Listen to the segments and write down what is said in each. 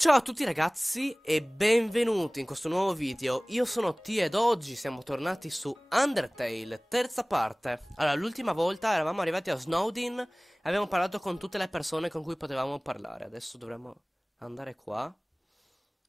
Ciao a tutti ragazzi e benvenuti in questo nuovo video, io sono T ed oggi siamo tornati su Undertale, terza parte. Allora, l'ultima volta eravamo arrivati a Snowdin e abbiamo parlato con tutte le persone con cui potevamo parlare. Adesso dovremmo andare qua.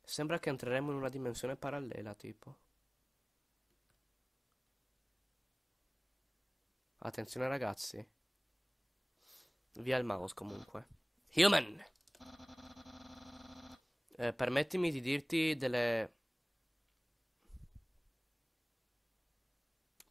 Sembra che entreremo in una dimensione parallela tipo. Attenzione ragazzi. Via il mouse comunque. Human eh, permettimi di dirti delle...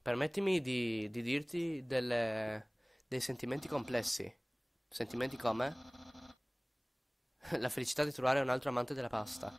Permettimi di, di dirti delle... dei sentimenti complessi. Sentimenti come? La felicità di trovare un altro amante della pasta.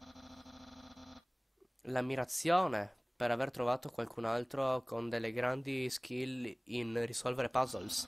L'ammirazione per aver trovato qualcun altro con delle grandi skill in risolvere puzzles.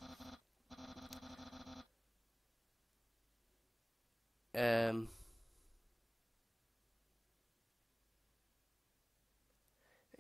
Ehm...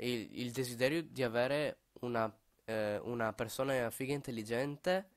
il, il desiderio di avere una, eh, una persona figa intelligente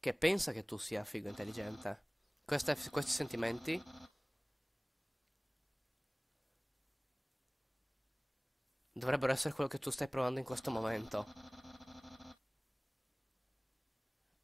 che pensa che tu sia figo intelligente. Queste, questi sentimenti dovrebbero essere quello che tu stai provando in questo momento.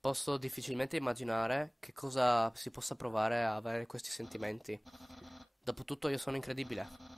Posso difficilmente immaginare che cosa si possa provare a avere questi sentimenti. Dopotutto io sono incredibile.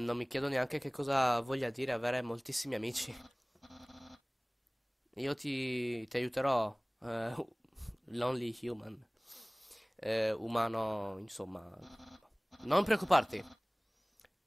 Non mi chiedo neanche che cosa voglia dire avere moltissimi amici. Io ti, ti aiuterò, eh, lonely human, eh, umano, insomma. Non preoccuparti,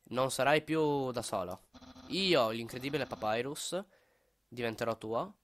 non sarai più da solo. Io, l'incredibile Papyrus, diventerò tuo.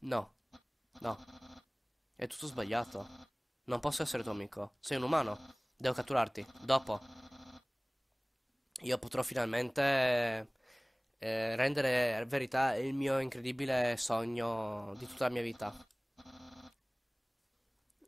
No, no, è tutto sbagliato. Non posso essere tuo amico, sei un umano. Devo catturarti. Dopo. Io potrò finalmente eh, rendere verità il mio incredibile sogno di tutta la mia vita.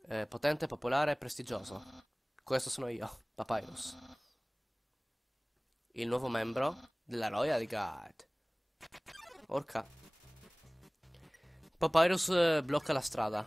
Eh, potente, popolare e prestigioso. Questo sono io, Papyrus. Il nuovo membro della Royal Guard. Orca. Papyrus eh, blocca la strada.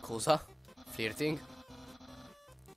Cosa? Flirting?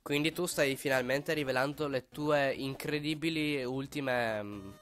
Quindi tu stai finalmente rivelando le tue incredibili ultime um,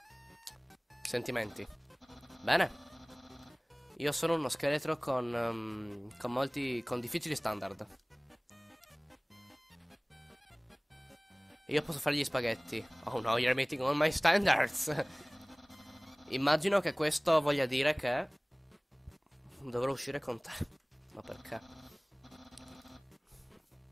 sentimenti. Bene. Io sono uno scheletro con, um, con molti, con difficili standard. Io posso fare gli spaghetti. Oh no, you're meeting all my standards. Immagino che questo voglia dire che dovrò uscire con te. Ma perché?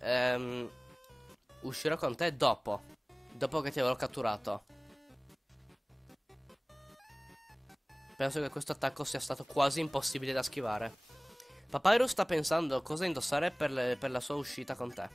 Ehm, uscirò con te dopo. Dopo che ti avrò catturato. Penso che questo attacco sia stato quasi impossibile da schivare. Papyrus sta pensando cosa indossare per, le, per la sua uscita con te.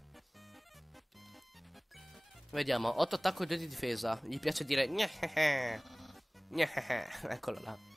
Vediamo, 8 attacco e 2 di difesa. Gli piace dire Gnehehe. Gnehehe. Eccolo là.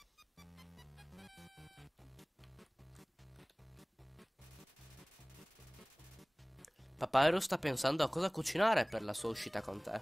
Papyrus sta pensando a cosa cucinare per la sua uscita con te.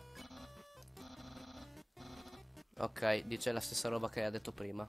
Ok, dice la stessa roba che ha detto prima.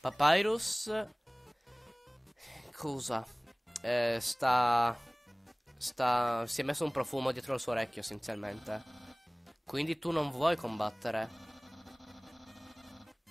Papyrus... Cosa? Eh, sta... Sta... Si è messo un profumo dietro il suo orecchio, essenzialmente. Quindi tu non vuoi combattere.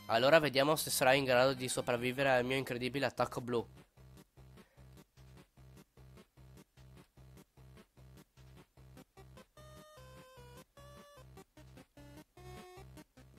Allora vediamo se sarai in grado di sopravvivere al mio incredibile attacco blu.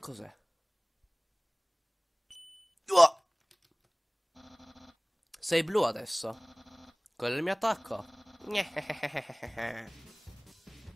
Cos'è? Sei blu adesso. Quello è il mio attacco.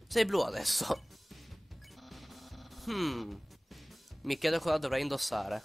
Sei blu adesso. Hmm. Mi chiedo cosa dovrei indossare.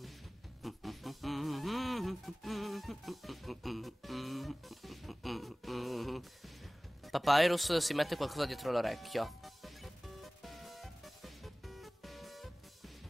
Papyrus si mette qualcosa dietro l'orecchio.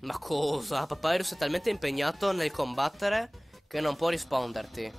Ma cosa? Papyrus è talmente impegnato nel combattere che non può risponderti.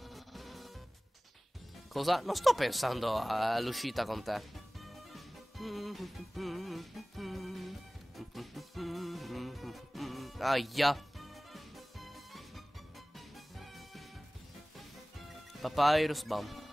Cosa? Non sto pensando all'uscita con te. Aia. Papyrus bomb.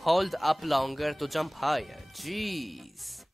Hold up longer to jump higher. Jeez.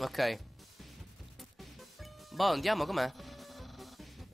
ok. Boh, andiamo, com'è?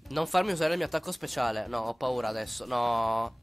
Non farmi usare il mio attacco speciale. No, ho paura adesso. No.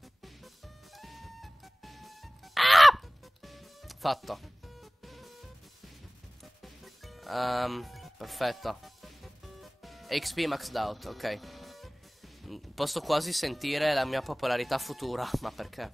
Ah! Fatto. Um, perfetto. XP maxed out, ok. Posso quasi sentire la mia popolarità futura. Ma perché?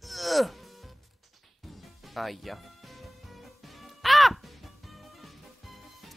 Uh. Aia. Ah!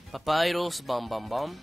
Papyrus, bom bom bom.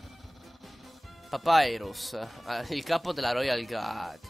Papyrus, eh, il capo della Royal Guard.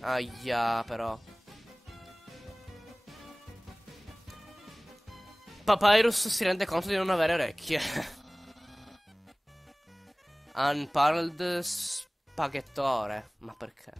Aia, però. Papyrus si rende conto di non avere orecchie. Unparled spaghettore. Ma perché?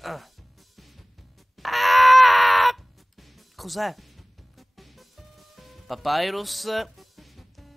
Ah. Ah! Cos'è? Papyrus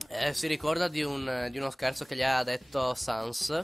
eh, si ricorda di, un, di, uno scherzo che gli ha detto Sans.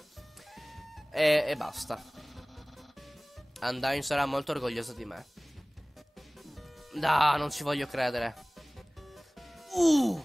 E, e basta. Undyne sarà molto orgoglioso di me. Da, non ci voglio credere. Uh!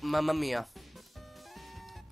Mamma mia.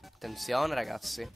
Attenzione, ragazzi.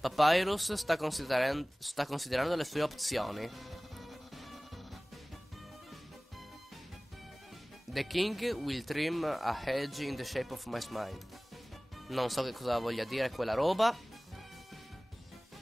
Papyrus sta, consideran sta considerando le sue opzioni. The king will trim a hedge in the shape of my smile. Non so che cosa voglia dire quella roba.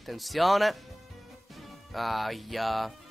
Attenzione. Aia.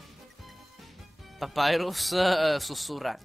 Papyrus uh, sussurra.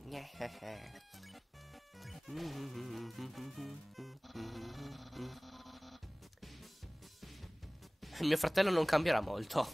Il mio fratello non cambierà molto.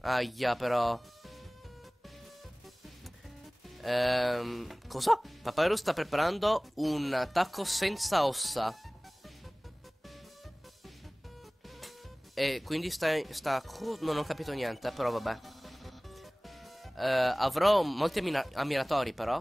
Aia, però. Ehm, cosa? Papyrus sta preparando un attacco senza ossa. E quindi sta... sta non ho capito niente, però vabbè. Uh, avrò molti ammiratori, però.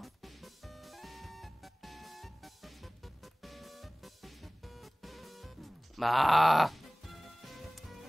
Ma...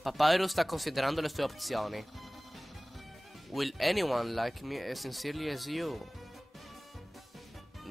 Papyrus sta considerando le sue opzioni. Will anyone like me as sincerely as you?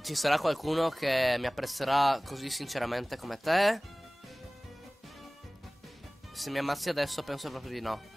Ci sarà qualcuno che mi apprezzerà così sinceramente come te? Se mi ammazzi adesso penso proprio di no.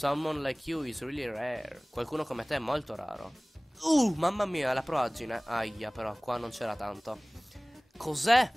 Someone like you is really rare. Qualcuno come te è molto raro. Uh, mamma mia, la proagine. Aia, però, qua non c'era tanto. Cos'è?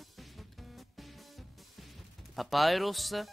Papyrus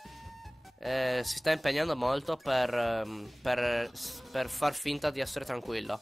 eh, si sta impegnando molto per, um, per, per far finta di essere tranquillo.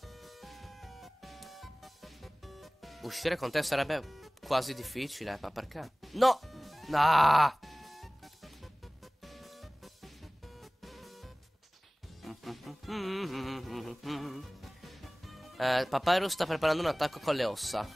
Uscire con te sarebbe quasi difficile, ma perché? No! Ah! Eh, Papyrus sta preparando un attacco con le ossa.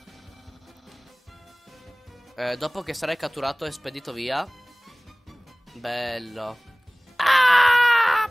Eh, dopo che sarai catturato e spedito via. Bello. Ah!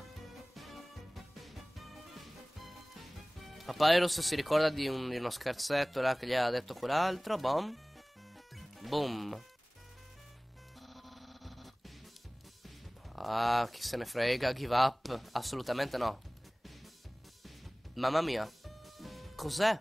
Papyrus si ricorda di, un, di uno scherzetto là che gli ha detto quell'altro. Bom. Boom. Ah, chi se ne frega, give up. Assolutamente no. Mamma mia. Cos'è?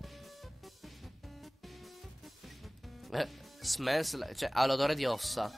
Eh, smells, cioè ha l'odore di ossa.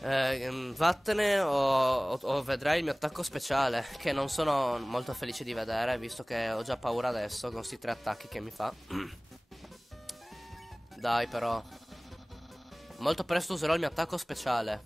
Eh, mm, vattene o, o, o, vedrai il mio attacco speciale Che non sono molto felice di vedere Visto che ho già paura adesso Con questi tre attacchi che mi fa Dai però Molto presto userò il mio attacco speciale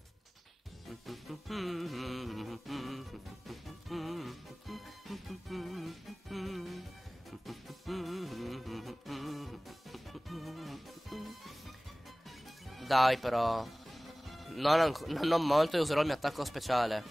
Dai però Non, non molto e userò il mio attacco speciale.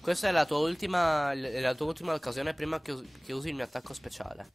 Questa è la tua ultima, la tua ultima occasione prima che, che usi il mio attacco speciale.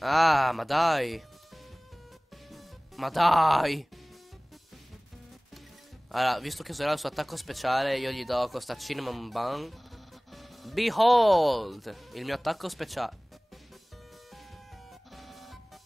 Ah, ma dai. Ma dai. Allora, visto che userà il suo attacco speciale, io gli do questa Cinnamon Bun. Behold! Il mio attacco speciale.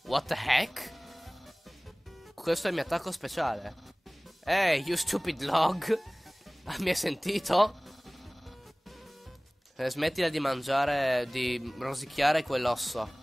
What the heck? Questo è il mio attacco speciale. Ehi, hey, you stupid log. Mi hai sentito? Eh, smettila di mangiare, di rosicchiare quell'osso.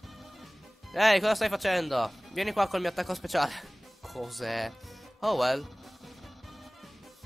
Ehi, cosa stai facendo? Vieni qua col mio attacco speciale. Cos'è? Oh well.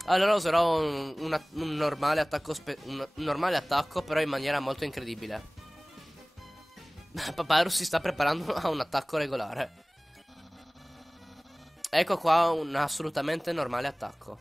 Allora userò un, una, un normale attacco un, un normale attacco però in maniera molto incredibile. Papyrus si sta preparando a un attacco regolare. Ecco qua un assolutamente normale attacco.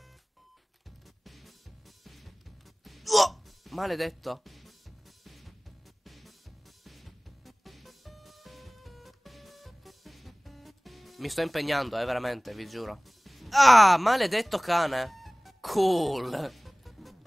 Oh! Maledetto. Mi sto impegnando, eh, veramente, vi giuro. Ah, maledetto cane. Cool.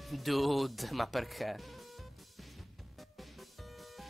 Dude, ma perché?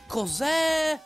Cos'è?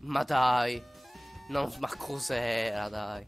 Ma dai. No, ma cos'era, dai.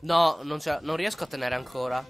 No, non, non riesco a tenere ancora.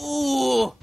Uh!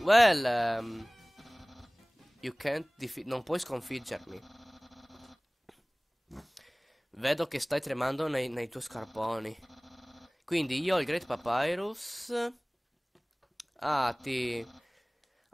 Well, um, you can't non puoi sconfiggermi. Vedo che stai tremando nei, nei tuoi scarponi. Quindi io ho il Great Papyrus. Ah, ti...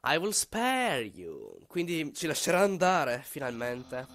I will spare you. Quindi ci lascerà andare, finalmente.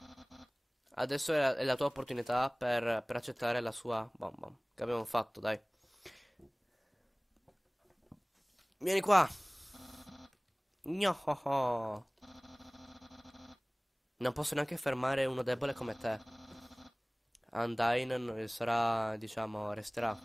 Adesso è la, è la tua opportunità per, per, accettare la sua bomba. Che abbiamo fatto, dai. Vieni qua. No. Non posso neanche fermare uno debole come te. Undyne sarà, diciamo, resterà.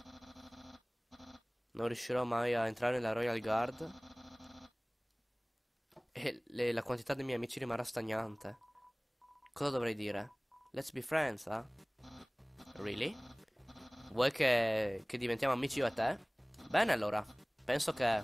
Non riuscirò mai a entrare nella Royal Guard. E le, la quantità dei miei amici rimarrà stagnante. Cosa dovrei dire? Let's be friends, eh? Really? Vuoi che, che diventiamo amici io e te? Bene allora. Penso che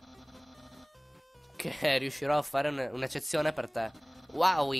che riuscirò a fare un'eccezione per te. Wow!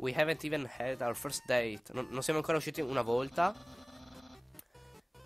We haven't even had our first date. Non, non siamo ancora usciti una volta.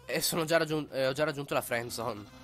E sono già eh, ho già raggiunto la friend zone.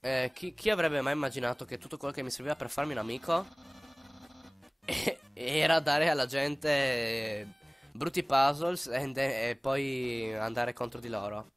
Eh, chi, chi, avrebbe mai immaginato che tutto quello che mi serviva per farmi un amico era dare alla gente brutti puzzles e, e poi andare contro di loro?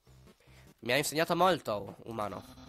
Mi ha insegnato molto, umano.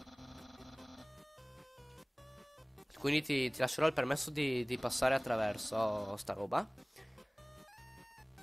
Quindi ti, ti lascerò il permesso di, di, passare attraverso sta roba.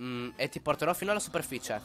Mm, e ti porterò fino alla superficie.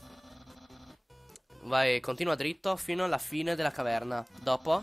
Vai, continua dritto fino alla fine della caverna. Dopo,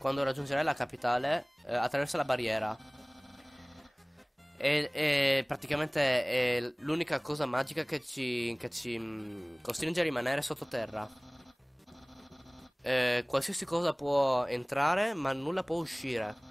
quando raggiungerai la capitale, eh, attraversa la barriera. E, e praticamente è l'unica cosa magica che ci, che ci mm, costringe a rimanere sottoterra. Eh, qualsiasi cosa può entrare, ma nulla può uscire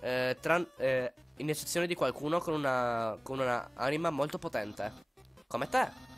eh, tran- eh, in eccezione di qualcuno con una, con una anima molto potente, come te.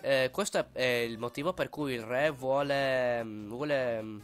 Eh, questo è, è, il motivo per cui il re vuole, vuole mm,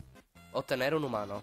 ottenere un umano.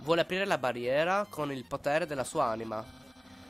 Vuole aprire la barriera con il potere della sua anima.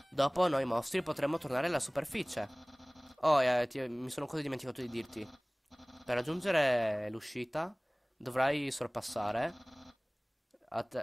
Dopo noi mostri potremo tornare alla superficie. Oh, eh, ti, mi sono quasi dimenticato di dirti. Per raggiungere l'uscita dovrai sorpassare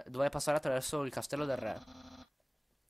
doveva passare attraverso il castello del re.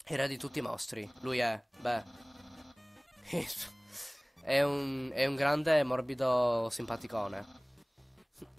Re di tutti i mostri. Lui è, beh. è, un, è un grande morbido simpaticone.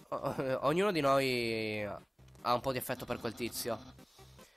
ognuno di noi ha un po' di affetto per quel tizio.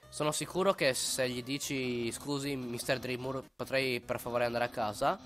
Sono sicuro che se gli dici scusi Mr. Dreamoor potrei per favore andare a casa,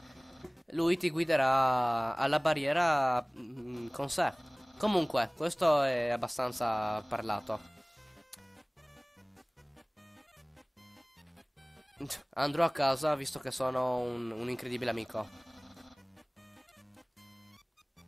lui ti guiderà alla barriera mm, con sé. Comunque, questo è abbastanza parlato. Andrò a casa visto che sono un, un incredibile amico.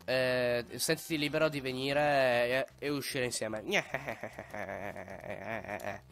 Eh, sentiti libero di venire e, e uscire insieme.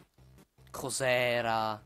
Cos'era?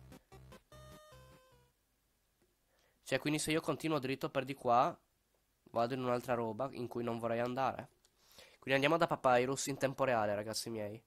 Cioè, quindi se io continuo dritto per di qua, vado in un'altra roba in cui non vorrei andare. Quindi andiamo da Papyrus in tempo reale, ragazzi miei.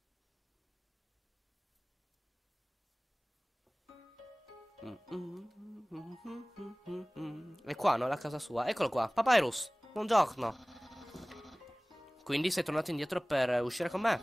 È qua, no? La casa sua. Eccolo qua. Papyrus, buongiorno. Quindi sei tornato indietro per uscire con me?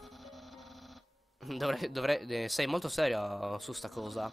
Dovrei, dovrei, eh, sei molto serio su sta cosa.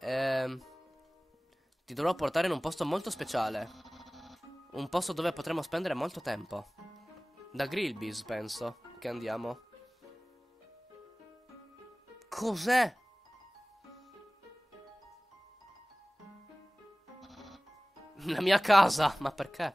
Ehm, ti dovrò portare in un posto molto speciale. Un posto dove potremo spendere molto tempo. Da Grillby's, penso, che andiamo. Cos'è? La mia casa, ma perché?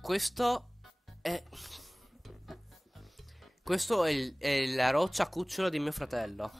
Questo è... Questo è, il, è la roccia cucciola di mio fratello.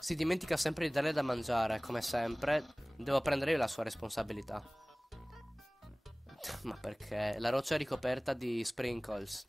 Si dimentica sempre di darle da mangiare, come sempre. Devo prendere io la sua responsabilità. Ma perché? La roccia è ricoperta di sprinkles.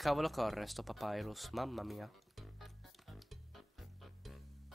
Cavolo corre sto papyrus? Mamma mia.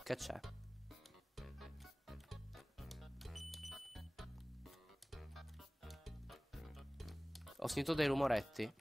Che c'è? Ho sentito dei rumoretti.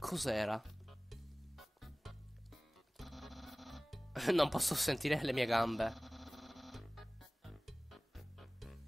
Cos'era? non posso sentire le mie gambe.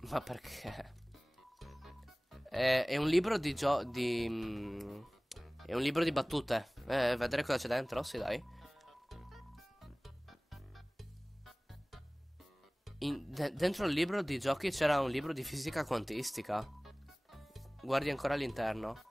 Ma perché? È, è un libro di gio... di... Mm, è un libro di battute. Eh, vedere cosa c'è dentro, sì dai. In, de dentro il libro di giochi c'era un libro di fisica quantistica. Guardi ancora all'interno.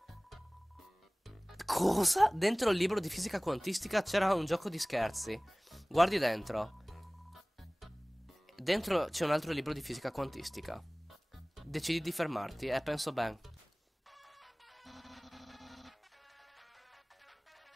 Cosa? Dentro il libro di fisica quantistica c'era un gioco di scherzi. Guardi dentro. Dentro c'è un altro libro di fisica quantistica. Decidi di fermarti, eh, penso ben.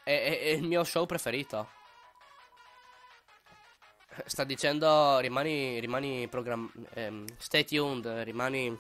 È, è, è il mio show preferito. Sta dicendo rimani, rimani. Ehm, stay tuned, rimani...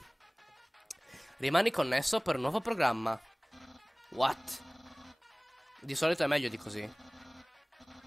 Rimani connesso per un nuovo programma. What? Di solito è meglio di così.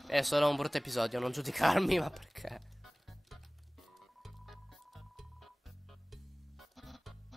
È solo un brutto episodio, non giudicarmi, ma perché?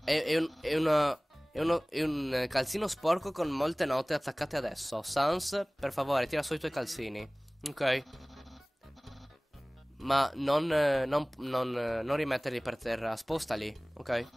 È, è, un, è, una, è, uno, è un calzino sporco con molte note attaccate adesso. Sans, per favore, tira su i tuoi calzini. Ok. Ma non, non, non, non rimetterli per terra, spostali, ok?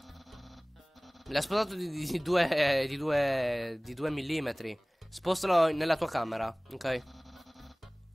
L'ha spostato di, di, due, di, due, di due millimetri. Spostalo nella tua camera, ok?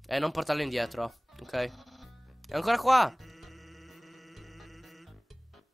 E non portarlo indietro, ok? È ancora qua!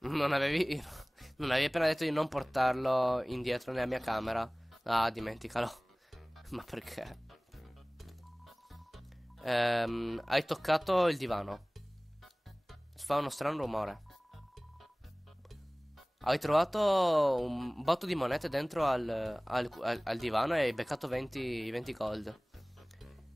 Non avevi... Non avevi appena detto di non portarlo indietro nella mia camera? Ah, dimenticalo. Ma perché? Ehm, hai toccato il divano. Fa uno strano rumore. Hai trovato un botto di monete dentro al, al, al, al divano e hai beccato 20, 20 gold.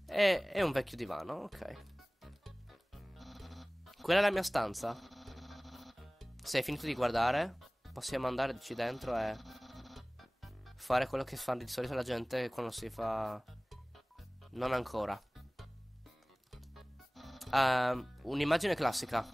E, è un vecchio divano, ok. Quella è la mia stanza. Se hai finito di guardare, possiamo andarci dentro e fare quello che fa di solito la gente quando si fa... Non ancora. Uh, Un'immagine classica.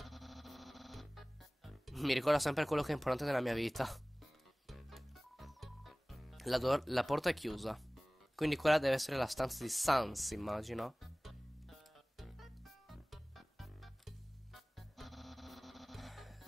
Mi ricorda sempre quello che è importante nella mia vita. La, la porta è chiusa. Quindi quella deve essere la stanza di Sans, immagino.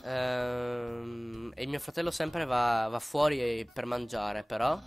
Ehm, e mio fratello sempre va, va fuori per mangiare, però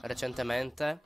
recentemente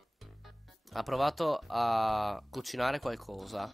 ha provato a cucinare qualcosa.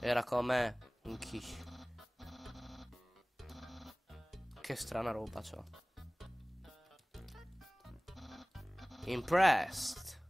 Era come un quiche. Che strana roba c'ho. Impressed.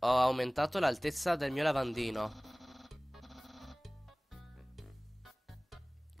Ho aumentato l'altezza del mio lavandino.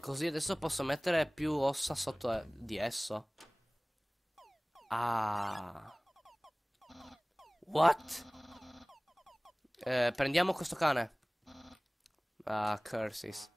Così adesso posso mettere più ossa sotto eh, di esso. Ah. What? Eh, prendiamo questo cane. Ah, curses.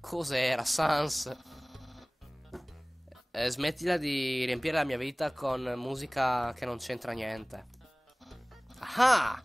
Cos'era, Sans? Eh, smettila di riempire la mia vita con musica che non c'entra niente. Ah!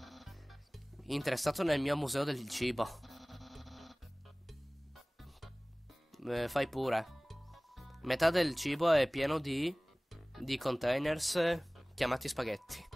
Interessato nel mio museo del cibo. Eh, fai pure. Metà del cibo è pieno di... di containers chiamati spaghetti.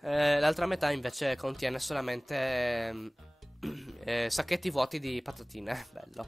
Eh, l'altra metà invece contiene solamente eh, sacchetti vuoti di patatine. Bello.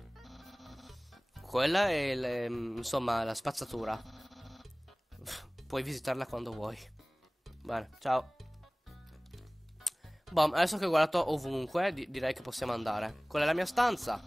Quella è le, insomma la spazzatura. Puoi visitarla quando vuoi. Bene, ciao. Bom, adesso che ho guardato ovunque, di direi che possiamo andare. Quella è la mia stanza.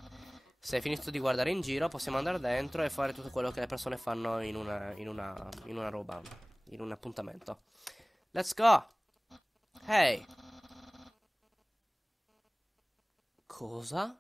Se hai finito di guardare in giro, possiamo andare dentro e fare tutto quello che le persone fanno in una, in una, in una roba, in un appuntamento. Let's go! Hey! Cosa?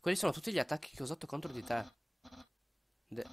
Quelli sono tutti gli attacchi che ho usato contro di te. De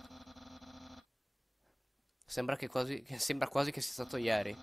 sembra che quasi, che sembra quasi che sia stato ieri.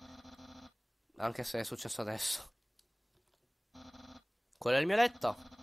Anche se è successo adesso. Quello è il mio letto.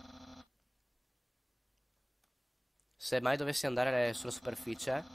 Se mai dovessi andare sulla superficie,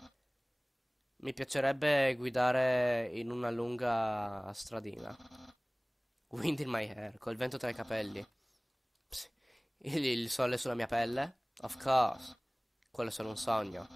mi piacerebbe guidare in una lunga stradina. Wind in my hair, col vento tra i capelli. Il, il sole sulla mia pelle? Of course. Quello è solo un sogno.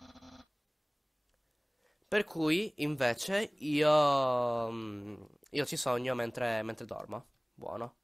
Per cui, invece, io... Mm, io ci sogno mentre, mentre dormo. Buono.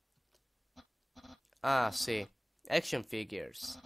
Ah, sì. Action figures.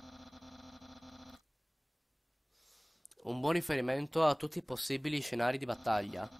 Un buon riferimento a tutti i possibili scenari di battaglia.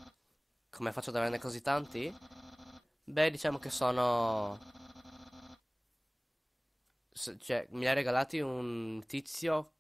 Come faccio ad averne così tanti? Beh, diciamo che sono cioè, mi ha regalati un tizio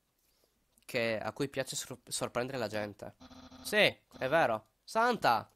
che, a cui piace sor sorprendere la gente. Sì, è vero. Santa!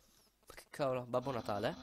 Che cavolo, Babbo Natale?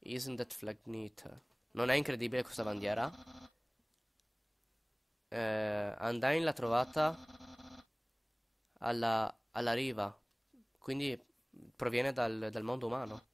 Isn't that flag neat? Non è incredibile questa bandiera? Eh, Undyne l'ha trovata alla, alla riva. Quindi proviene dal, dal mondo umano.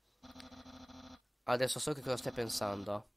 Adesso so che cosa stai pensando.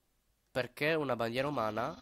Perché una bandiera umana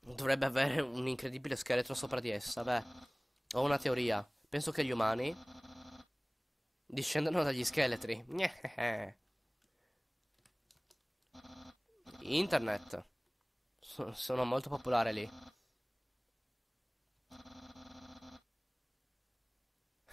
dovrebbe avere un incredibile scheletro sopra di essa? Beh, ho una teoria. Penso che gli umani discendono dagli scheletri. Internet. sono molto popolare lì.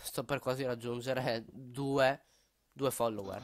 Sto per quasi raggiungere due, due follower.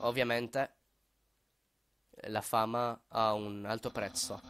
Ovviamente la fama ha un alto prezzo.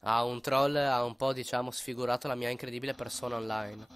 Ah, un troll ha un po', diciamo, sfigurato la mia incredibile persona online.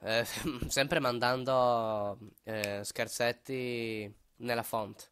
Eh, sempre mandando eh, scherzetti nella font.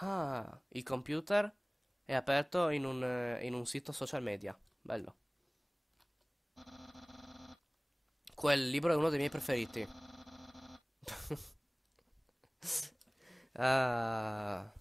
Ah, il computer è aperto in un, eh, in un sito social media. Bello. Quel libro è uno dei miei preferiti. ah.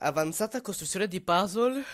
Avanzata costruzione di puzzle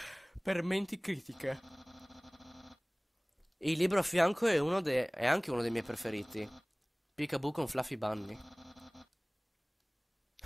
per menti critiche. Il libro a fianco è, uno de è anche uno dei miei preferiti. Peekaboo con Fluffy Bunny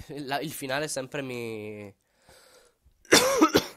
la, il finale sempre mi...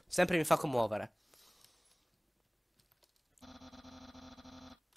sempre mi fa commuovere.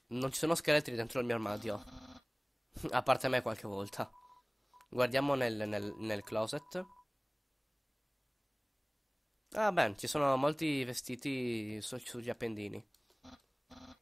Non ci sono scheletri dentro il mio armadio. A parte me qualche volta. Guardiamo nel, nel, nel closet. Ah, beh, ci sono molti vestiti su, sugli appendini.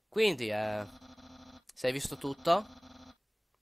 Quindi, eh, se hai visto tutto,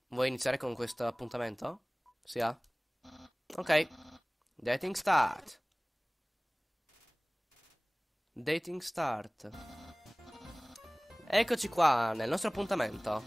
vuoi iniziare con questo appuntamento? Sì, ah? Ok. Dating start. Dating start. Eccoci qua, nel nostro appuntamento.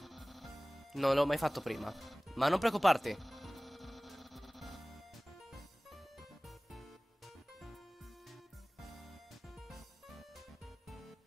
Non l'ho mai fatto prima. Ma non preoccuparti.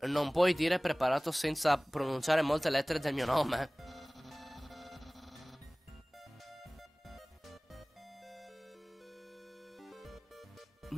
Non puoi dire preparato senza pronunciare molte lettere del mio nome.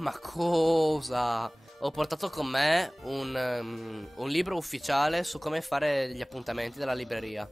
Ma cosa? Ho portato con me un, um, un libro ufficiale su come fare gli appuntamenti della libreria.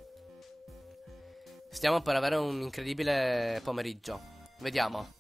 Stiamo per avere un incredibile pomeriggio. Vediamo.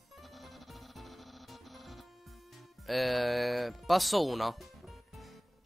Eh, passo 1.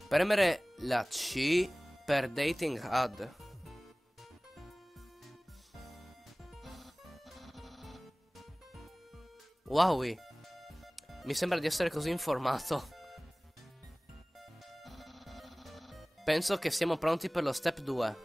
Premere la C per dating ad. Wow, mi sembra di essere così informato. Penso che siamo pronti per lo step 2.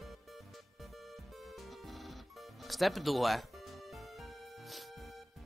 Step 2.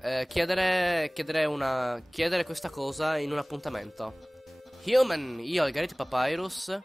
Eh, chiedere, chiedere, una, chiedere questa cosa in un appuntamento. Human, io, Algariti Papyrus,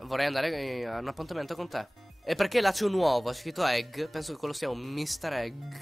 vorrei andare a un appuntamento con te. E perché là c'è un uovo, c'è scritto egg, penso che quello sia un Mr. Egg.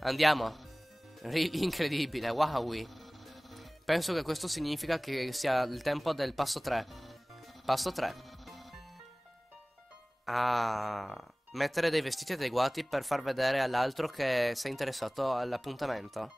Andiamo. Incredibile, wow. Penso che questo significa che sia il tempo del passo 3. Passo 3. Ah... Mettere dei vestiti adeguati per far vedere all'altro che sei interessato all'appuntamento.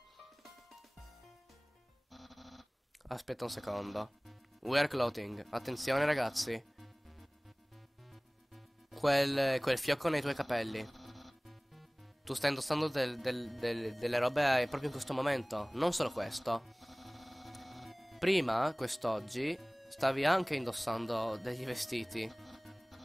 Aspetta un secondo. Wear clothing. Attenzione ragazzi. Quel, quel fiocco nei tuoi capelli. Tu stai indossando del, del, del, delle robe proprio in questo momento. Non solo questo. Prima, quest'oggi, stavi anche indossando degli vestiti.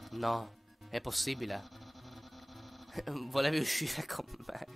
No, è possibile. Volevi uscire con me.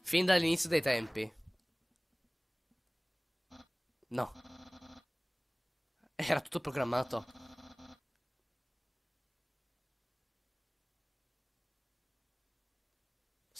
Fin dall'inizio dei tempi. No. Era tutto programmato.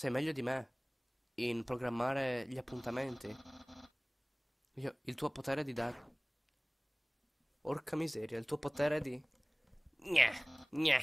Sei meglio di me in programmare gli appuntamenti. Io, il tuo potere di dare... Orca miseria, il tuo potere di... Gneh, gneh.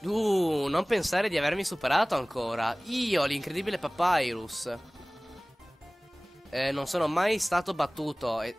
Uh, non pensare di avermi superato ancora. Io, l'incredibile Papyrus. Eh, non sono mai stato battuto eh,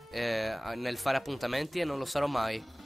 nel fare appuntamenti e non lo sarò mai.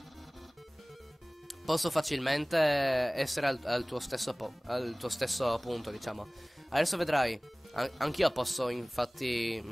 Posso facilmente essere al, al, tuo, stesso al tuo stesso punto, diciamo. Adesso vedrai. An anch'io posso, infatti,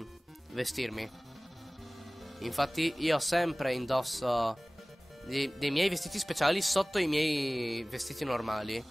vestirmi. Infatti, io sempre indosso dei, dei miei vestiti speciali sotto i miei vestiti normali.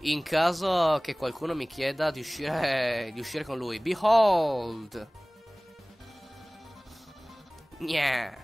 In caso che qualcuno mi chieda di uscire, di uscire con lui. Behold! Yeah.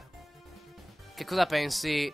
Che cosa pensi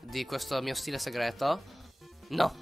di questo mio stile segreto? No.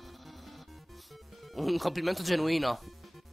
Un complimento genuino.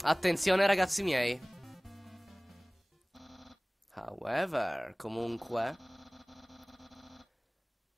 Attenzione ragazzi miei. However, comunque...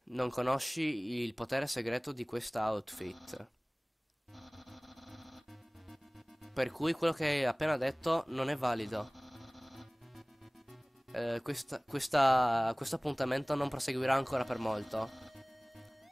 Non conosci il potere segreto di questa outfit. Per cui quello che hai appena detto non è valido. Eh, questa, questa, questo appuntamento non proseguirà ancora per molto.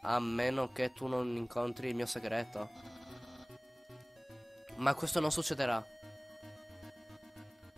A meno che tu non incontri il mio segreto. Ma questo non succederà.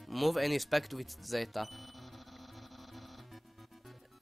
Move and inspect with Z.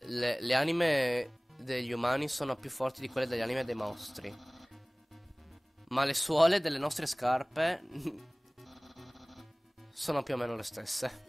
Le, le anime degli umani sono più forti di quelle degli anime dei mostri. Ma le suole delle nostre scarpe sono più o meno le stesse.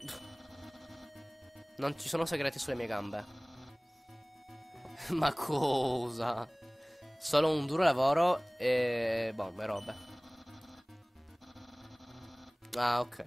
Non ci sono segreti sulle mie gambe. Ma cosa? Solo un duro lavoro e bombe, robe. Ah, ok.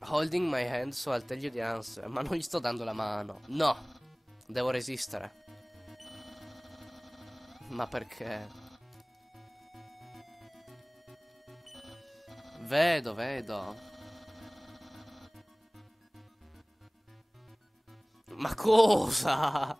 Holding my hand so tell you the answer. Ma non gli sto dando la mano. No. Devo resistere. Ma perché? Vedo, vedo. Ma cosa?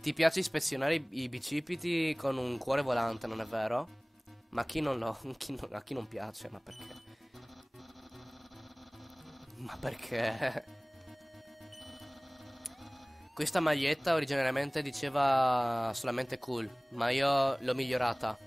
Ti piace ispezionare i, bicipiti con un cuore volante, non è vero? Ma chi non lo... Chi non, a chi non piace? Ma perché? Ma perché? Questa maglietta originariamente diceva solamente cool, ma io l'ho migliorata.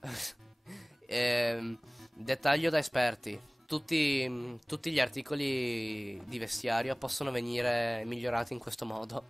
Ehm, dettaglio da esperti. Tutti, tutti gli articoli di vestiario possono venire migliorati in questo modo.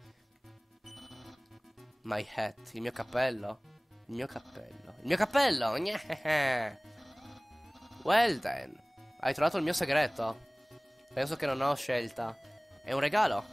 My hat, il mio cappello. Il mio cappello. Il mio cappello! Gneh. Well then. Hai trovato il mio segreto? Penso che non ho scelta. È un regalo.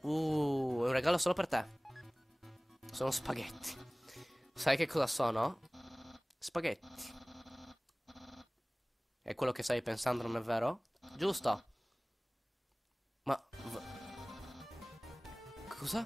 Uh, è un regalo solo per te. Sono spaghetti. Sai che cosa sono? Spaghetti. È quello che stai pensando, non è vero? Giusto. Ma... Cosa?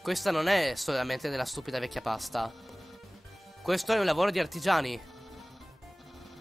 Questa non è solamente della stupida vecchia pasta. Questo è un lavoro di artigiani.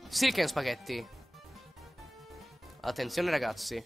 Silken spaghetti. Attenzione ragazzi.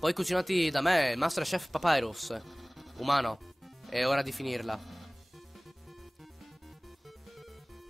Poi cucinati da me, Master Chef Papyrus. Umano. È ora di finirla.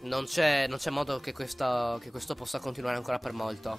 Non c'è, non c'è modo che, questa, che questo possa continuare ancora per molto.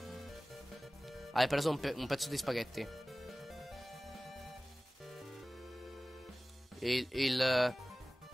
Hai preso un, pe un pezzo di spaghetti. Il, il,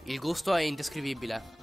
il gusto è indescrivibile.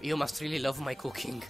You must really love my cooking.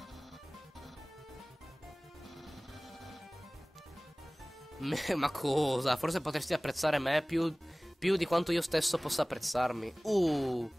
Ma cosa? Forse potresti apprezzare me più, più di quanto io stesso possa apprezzarmi. Uh.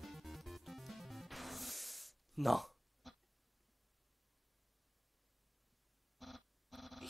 No.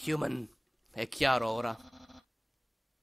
Human. È chiaro ora.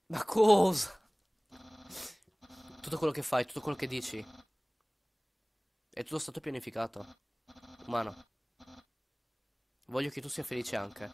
Ma cosa? Tutto quello che fai, tutto quello che dici. È tutto stato pianificato. Umano. Voglio che tu sia felice anche.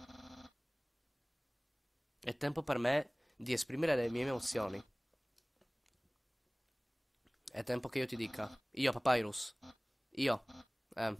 È tempo per me di esprimere le mie emozioni. È tempo che io ti dica. Io, Papyrus. Io. Eh.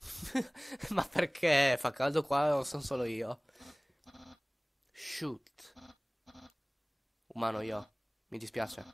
Ma perché? Fa caldo qua o sono solo io? Shoot. Umano io. Mi dispiace.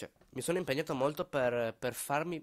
Cioè, mi sono impegnato molto per, per farmi...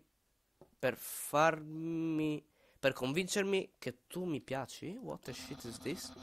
Per farmi... Per convincermi che tu mi piaci? What the shit is this?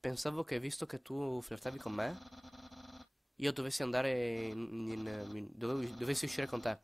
Pensavo che visto che tu flirtavi con me, io dovessi andare in... in, in dovevo, dovessi uscire con te.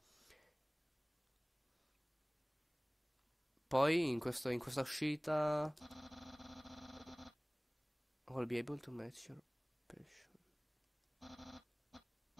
Poi in, questo, in questa uscita... Will be able to match your passion.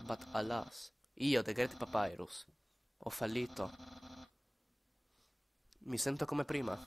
But alas, io, The Great Papyrus, ho fallito. Mi sento come prima.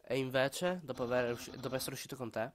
E invece, dopo, dopo essere uscito con te...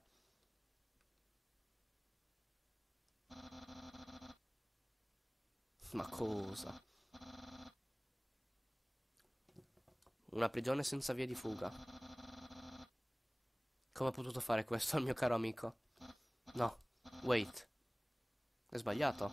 Ma cosa? Una prigione senza via di fuga. Come ho potuto fare questo al mio caro amico? No, wait. È sbagliato.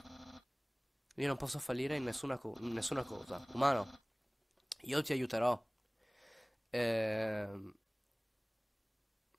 Io non posso fallire in nessuna, in nessuna cosa. Umano. Io ti aiuterò. Eh...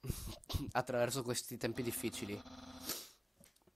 attraverso questi tempi difficili.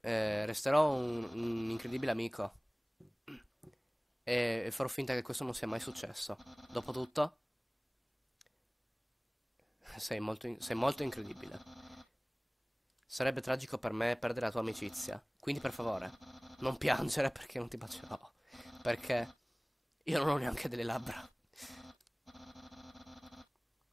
Eh, resterò un, un, incredibile amico. E, e farò finta che questo non sia mai successo. Dopotutto, sei molto, sei molto incredibile. Sarebbe tragico per me perdere la tua amicizia. Quindi per favore, non piangere perché non ti bacerò. Perché io non ho neanche delle labbra.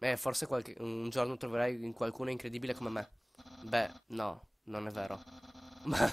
Eh, forse qualche, un giorno troverai qualcuno incredibile come me. Beh, no, non è vero. Ma,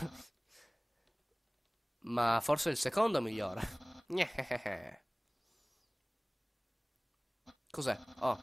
ma forse il secondo migliore. Cos'è? Oh.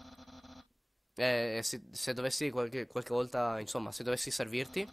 Eh, se, se dovessi qualche, qualche volta, insomma, se dovessi servirti,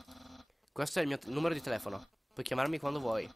questo è il mio numero di telefono. Puoi chiamarmi quando vuoi.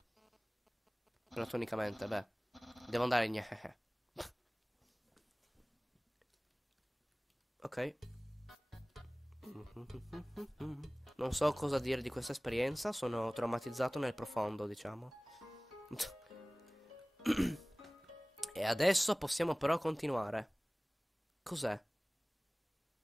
Platonicamente, beh. Devo andare, gneh. Ok. Non so cosa dire di questa esperienza, sono traumatizzato nel profondo, diciamo. e adesso possiamo però continuare. Cos'è?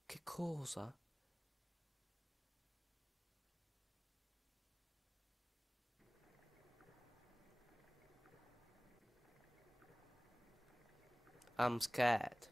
Che cosa? I'm scared.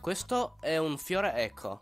Questo è un fiore eco.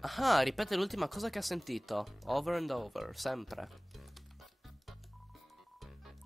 Ah, ripete l'ultima cosa che ha sentito. Over and over, sempre.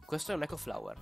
Questo è un eco flower.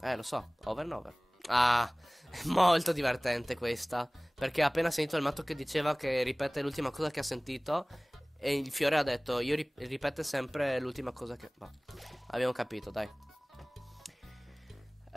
Eh, lo so, over and over. Ah, è molto divertente questa. Perché ha appena sentito il matto che diceva che ripete l'ultima cosa che ha sentito. E il fiore ha detto, io rip ripete sempre l'ultima cosa che... Bah, abbiamo capito, dai.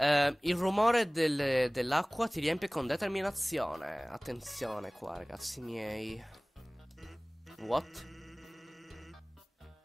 Uh, il rumore del, dell'acqua ti riempie con determinazione. Attenzione qua, ragazzi miei. What?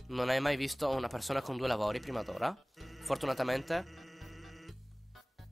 Non hai mai visto una persona con due lavori prima d'ora? Fortunatamente,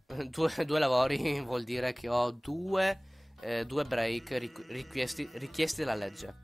due, due, lavori vuol dire che ho due, eh, due break richiesti, richiesti dalla legge.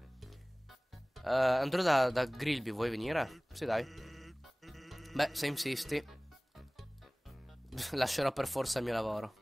Uh, andrò da, da Grillby, vuoi venire? Sì, dai. Beh, se insisti. Lascerò per forza il mio lavoro.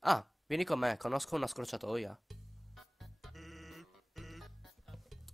Ah, vieni con me, conosco una scorciatoia.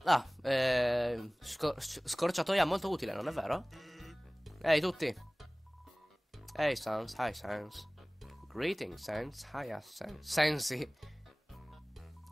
Ah, eh, scor scorciatoia molto utile, non è vero? Ehi tutti. Ehi Sans, hi Sans. Greetings Sans, hi Sans. Sensi.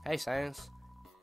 Hey Sans.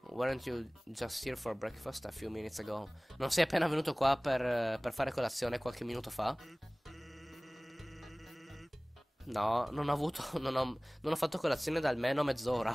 Weren't you just here for breakfast a few minutes ago? Non sei appena venuto qua per, per fare colazione qualche minuto fa? No, non ho avuto. Non ho, non ho fatto colazione da almeno mezz'ora.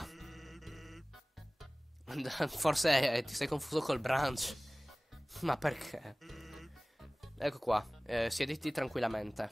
Forse eh, ti sei confuso col brunch. Ma perché? Ecco qua. Eh, siediti tranquillamente.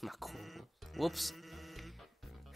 Ma come? Ups.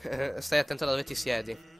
Stai attento da dove ti siedi.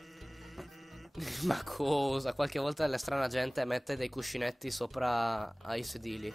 Ma cosa? Qualche volta la strana gente mette dei cuscinetti sopra ai sedili.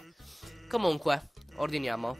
Comunque, ordiniamo.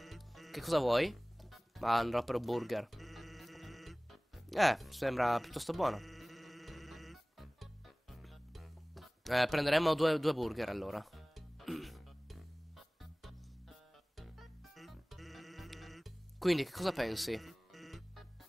Che cosa vuoi? Ma per un burger. Eh, sembra piuttosto buono. Eh, prenderemo due, due burger allora. Quindi, che cosa pensi?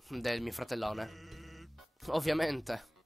Del mio fratellone? Ovviamente.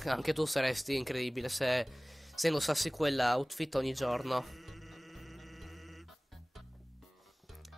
Anche tu saresti incredibile se, se indossassi quell'outfit ogni giorno.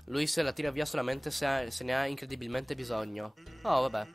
Lui se la tira via solamente se, ha, se ne ha incredibilmente bisogno. Oh, vabbè.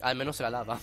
Almeno se la lava.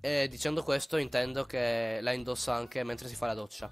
E dicendo questo intendo che la indossa anche mentre si fa la doccia.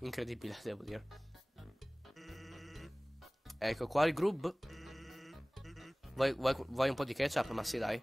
Incredibile, devo dire. Ecco qua il grub. Vuoi, vuoi, vuoi un po' di ketchup? Ma sì, dai.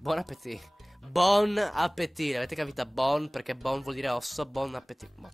Buon appetito. Bon appetito. Avete capito? Bon perché bon vuol dire osso. Buon appetito. Bon.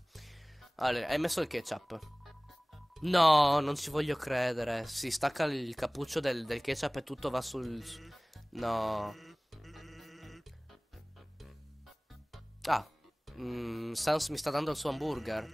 Allora, hai messo il ketchup. No, non ci voglio credere. Si stacca il cappuccio del, del ketchup e tutto va sul... No. Ah. Mm, Sans mi sta dando il suo hamburger.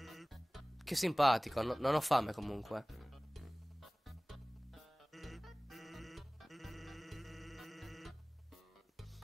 Che simpatico. No, non ho fame comunque.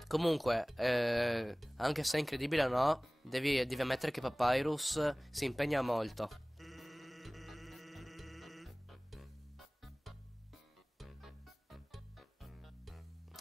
Comunque, eh, anche se è incredibile o no, devi, devi ammettere che Papyrus si impegna molto.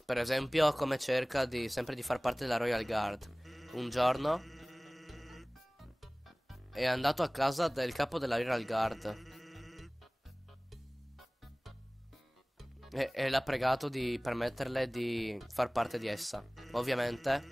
Per esempio, come cerca di, sempre di far parte della Royal Guard. Un giorno è andato a casa del capo della Royal Guard E, e l'ha pregato di permetterle di far parte di essa. Ovviamente.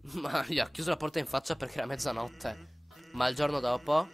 Ma gli ha chiuso la porta in faccia perché era mezzanotte. Ma il giorno dopo.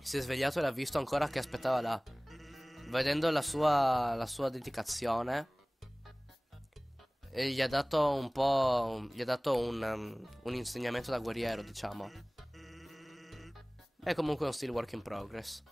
Si è svegliato e l'ha visto ancora che aspettava là. Vedendo la sua, la sua dedicazione. Gli ha dato un po'. Gli ha dato un, um, un insegnamento da guerriero, diciamo. È comunque uno still work in progress.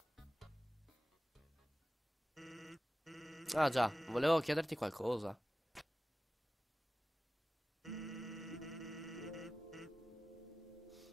Ah già, volevo chiederti qualcosa.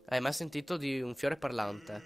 Hai mai sentito di un fiore parlante?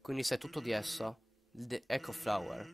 Quindi sai tutto di esso? The Echo Flower.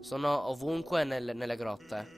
Sono ovunque nel, nelle grotte.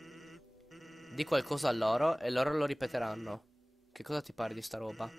Di qualcosa a loro e loro lo ripeteranno. Che cosa ti pare di sta roba?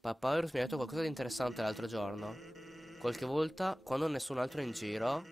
Papyrus mi ha detto qualcosa di interessante l'altro giorno. Qualche volta, quando nessun altro è in giro,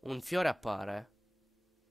un fiore appare.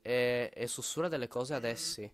e, e sussurra delle cose ad essi.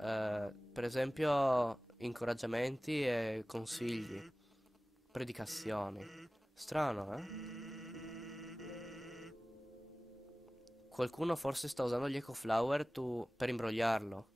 Eh, per esempio, incoraggiamenti e consigli, predicazioni. Strano, eh? Qualcuno forse sta usando gli Eco Flower tu per imbrogliarlo.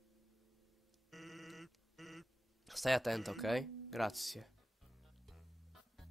Stai attento, ok? Grazie.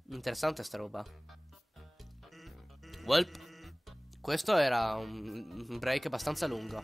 Interessante sta roba. Welp. Questo era un break abbastanza lungo.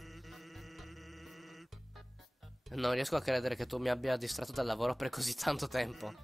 Non riesco a credere che tu mi abbia distratto dal lavoro per così tanto tempo.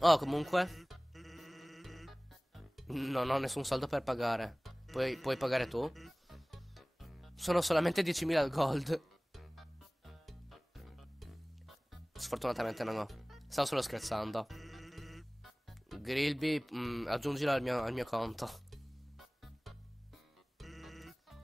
Oh, comunque. Non ho nessun soldo per pagare. Puoi, puoi pagare tu? Sono solamente 10.000 gold. Sfortunatamente non ho. Stavo solo scherzando. Grillby, mm, aggiungilo al mio, al mio conto.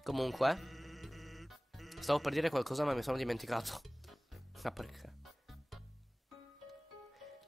Comunque. Stavo per dire qualcosa ma mi sono dimenticato. Ma perché?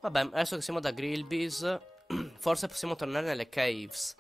Vabbè, adesso che siamo da Grillby's, forse possiamo tornare nelle caves.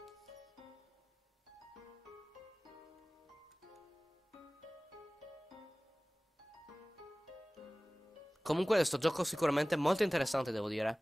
Comunque questo gioco sicuramente molto interessante, devo dire.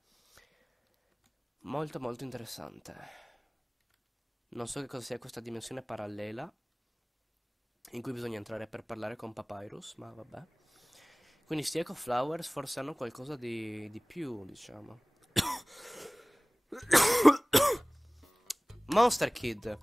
Molto molto interessante. Non so che cosa sia questa dimensione parallela. In cui bisogna entrare per parlare con Papyrus, ma vabbè. Quindi sti Eco Flowers forse hanno qualcosa di, di più, diciamo. Monster Kid.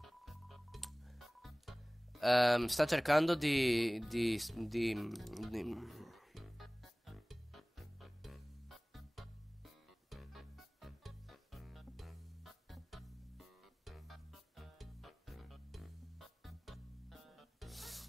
Um, sta cercando di, di, di,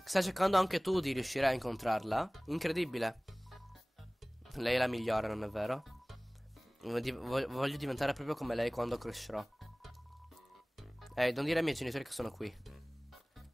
Stai cercando anche tu di riuscire a incontrarla? Incredibile. Lei è la migliore, non è vero? Voglio diventare proprio come lei quando crescerò. Ehi, non dire ai miei genitori che sono qui.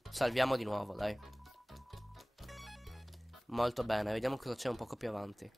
Salviamo di nuovo, dai. Molto bene, vediamo cosa c'è un poco più avanti.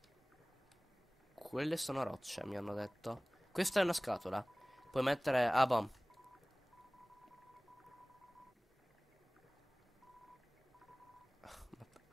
Quelle sono rocce, mi hanno detto. Questa è una scatola. Puoi mettere... Ah, bom.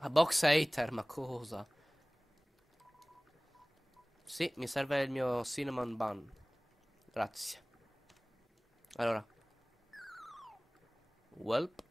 A box hater, ma cosa? Sì, mi serve il mio cinnamon bun. Grazie. Allora. Welp.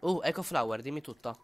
Uh, Eco Flower, dimmi tutto.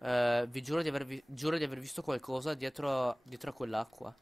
Uh, vi giuro di, aver giuro di aver visto qualcosa dietro, dietro a quell'acqua.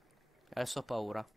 Adesso ho paura.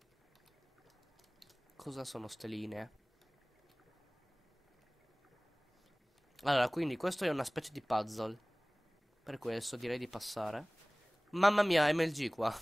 Cosa sono ste linee? Allora, quindi questo è una specie di puzzle. Per questo direi di passare. Mamma mia, MLG qua.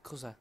Cos'è?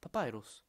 Papyrus.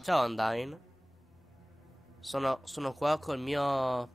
Ciao Undyne. Sono, sono qua col mio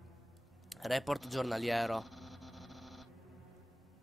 report giornaliero.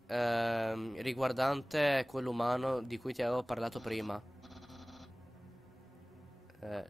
Ehm, riguardante quell'umano di cui ti avevo parlato prima. Eh,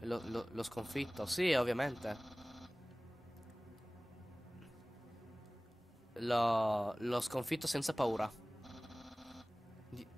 lo, lo, lo sconfitto, sì, ovviamente. L'ho sconfitto senza paura.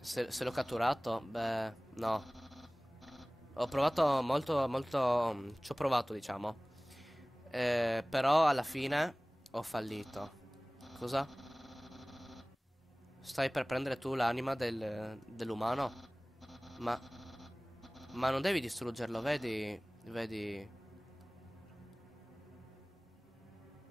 Se, se l'ho catturato, beh, no. Ho provato molto, molto... Mm, ci ho provato, diciamo. Eh, però alla fine ho fallito. Cosa? Stai per prendere tu l'anima del, dell'umano? Ma ma non devi distruggerlo, vedi? Vedi?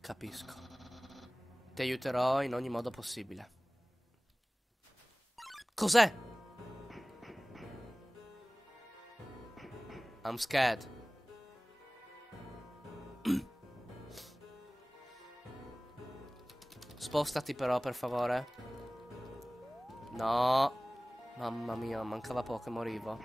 Capisco. Ti aiuterò in ogni modo possibile. Cos'è? I'm scared. Spostati però, per favore. No. Mamma mia, mancava poco e morivo.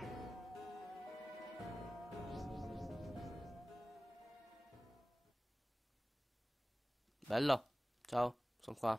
Bello. Ciao, sono qua.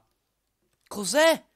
Cos'è?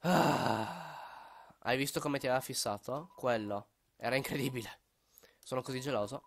Ah, hai visto come ti aveva fissato? Quello. Era incredibile. Sono così geloso.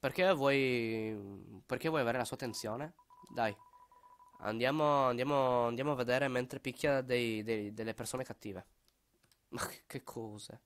Perché vuoi... Perché vuoi avere la sua attenzione? Dai. Andiamo, andiamo, andiamo a vedere mentre picchia dei, dei, delle persone cattive. Ma che, che cose.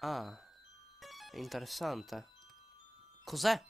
Ah, interessante. Cos'è?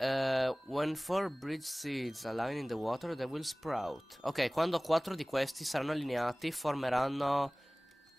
Uh, when four bridge seeds align in the water, they will sprout. Ok, quando quattro di questi saranno allineati, formeranno.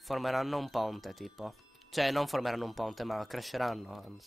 Formeranno un ponte, tipo. Cioè, non formeranno un ponte, ma cresceranno.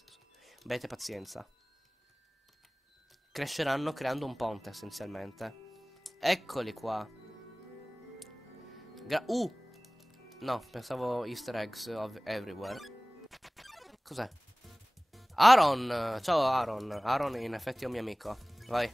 Avete pazienza. Cresceranno creando un ponte, essenzialmente. Eccoli qua. Gra uh! No, pensavo easter eggs everywhere. Cos'è? Aaron! Ciao Aaron. Aaron in effetti è un mio amico. Vai.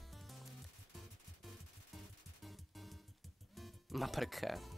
Ma perché?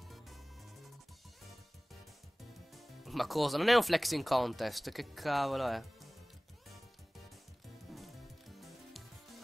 Ma cosa? Non è un flexing contest. Che cavolo è?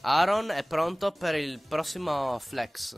Aaron è pronto per il prossimo flex.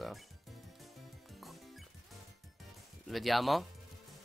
Vediamo.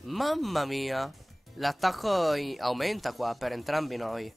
Mamma mia. L'attacco aumenta qua per entrambi noi.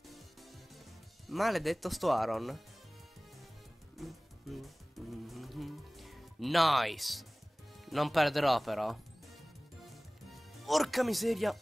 Maledetto sto Aaron. Nice. Non perderò però. Porca miseria.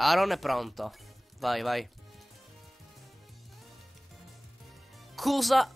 Aaron è pronto. Vai, vai. Cosa?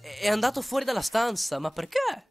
È andato fuori dalla stanza, ma perché?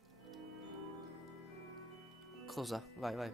Cosa? Vai, vai.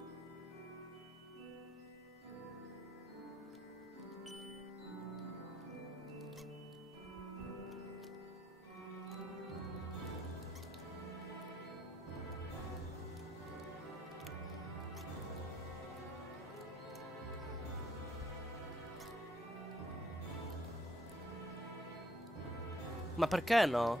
Ma perché no?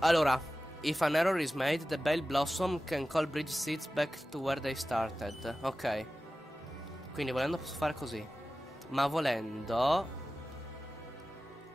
Allora, if an error is made, the Bale Blossom can call bridge seeds back to where they started. Ok. Quindi volendo posso fare così. Ma volendo...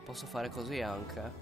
Posso fare così anche.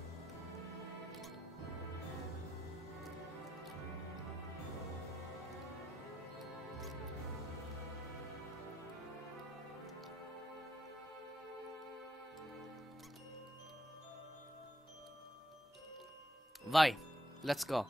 Vai, let's go.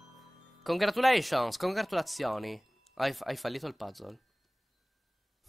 Congratulations, congratulazioni. Hai, hai fallito il puzzle.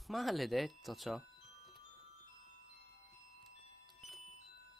Maledetto ciò.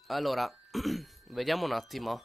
Allora, vediamo un attimo.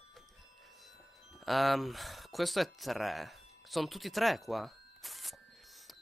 Um, questo è 3. Sono tutti 3 qua.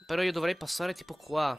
Però io dovrei passare tipo qua.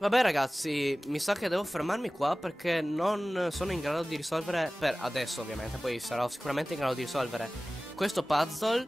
Vabbè ragazzi, mi sa che devo fermarmi qua perché non sono in grado di risolvere, per adesso ovviamente, poi sarò sicuramente in grado di risolvere questo puzzle.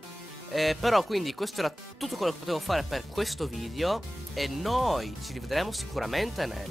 Eh, però quindi questo era tutto quello che potevo fare per questo video e noi ci rivedremo sicuramente nel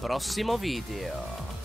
prossimo video.